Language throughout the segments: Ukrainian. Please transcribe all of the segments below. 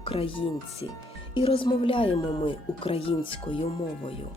українці, і розмовляємо ми українською мовою.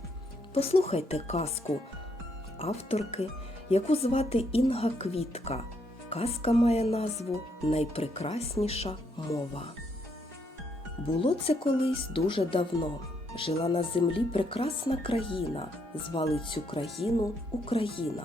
Послухайте казку авторки, яку звати Інга Квітка. Казка має назву Найпрекрасніша мова. Було це колись дуже давно. Жила на землі прекрасна країна, звали цю країну Україна.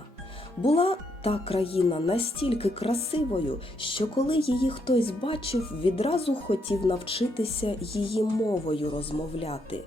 Була та країна настільки красивою, що коли її хтось бачив, відразу хотів навчитися її мовою розмовляти.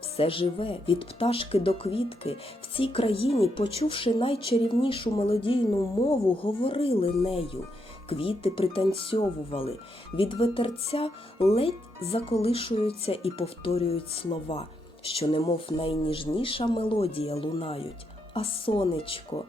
Все живе від пташки до квітки в цій країні, почувши найчарівнішу мелодійну мову, говорили нею. Квіти пританцьовували, від ветерця ледь заколишуються і повторюють слова, що немов найніжніша мелодія лунають. А сонечко,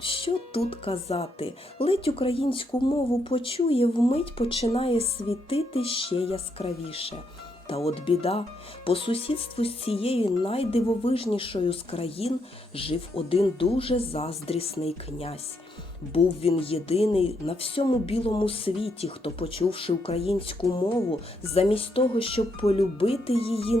що тут казати? Ледь українську мову почує, вмить починає світити ще яскравіше. Та от біда, по сусідству з цією найдивовижнішою з країн жив один дуже заздрісний князь. Був він єдиний на всьому білому світі, хто, почувши українську мову, замість того, щоб полюбити її,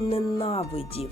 ненавидів.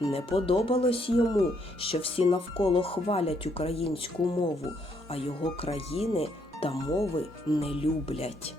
Не подобалось йому, що всі навколо хвалять українську мову, а його країни та мови не люблять.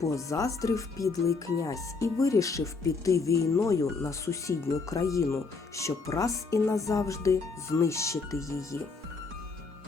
Позаздрив підлий князь і вирішив піти війною на сусідню країну, щоб раз і назавжди знищити її.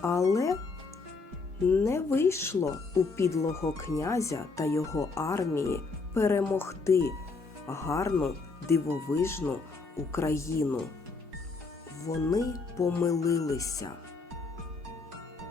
Але не вийшло у підлого князя та його армії перемогти гарну дивовижну Україну. Вони помилилися.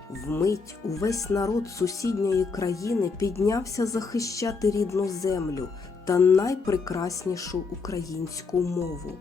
Вмить увесь народ сусідньої країни піднявся захищати рідну землю та найпрекраснішу українську мову.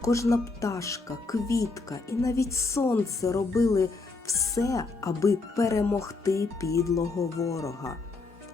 Кожна пташка, квітка і навіть сонце робили все, аби перемогти підлого ворога.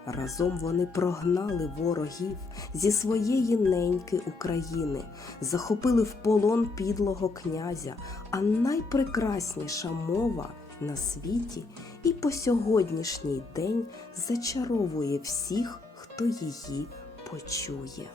Разом вони прогнали ворогів зі своєї неньки України, захопили в полон підлого князя, а найпрекрасніша мова на світі і по сьогоднішній день зачаровує всіх, хто її почує.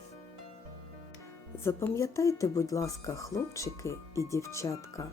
Запам'ятайте, будь ласка, хлопчики і дівчатка,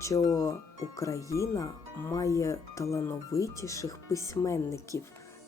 що Україна має талановитіших письменників.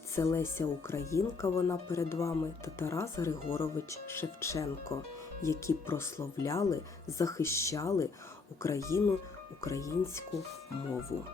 Це Леся Українка, вона перед вами, та Тарас Григорович Шевченко, які прославляли, захищали Україну, українську мову.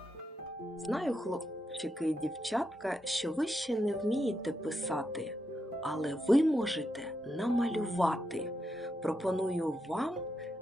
Знаю, хлопчики і дівчатка, що ви ще не вмієте писати, але ви можете намалювати. Пропоную вам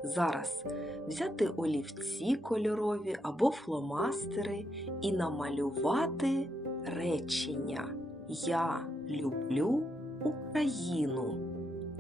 зараз взяти олівці кольорові або фломастери і намалювати речення Я люблю Україну.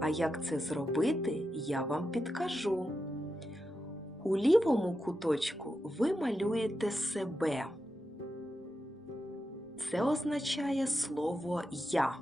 А як це зробити, я вам підкажу. У лівому куточку ви малюєте себе. Це означає слово Я.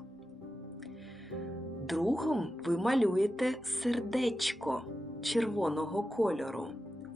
Другим ви малюєте сердечко червоного кольору.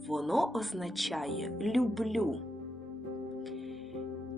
Воно означає люблю.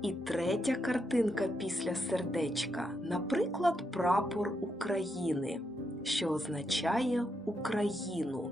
І третя картинка після сердечка, наприклад, прапор України, що означає Україну.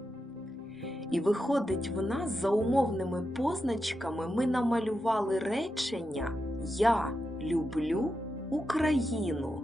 І виходить, в нас за умовними позначками ми намалювали речення Я люблю Україну.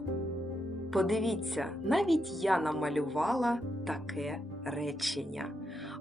Подивіться, навіть я намалювала таке речення.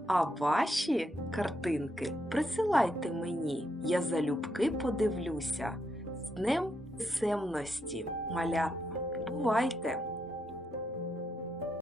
А ваші картинки присилайте мені, я залюбки подивлюся. З Днем семності малята. Бувайте!